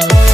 Oh.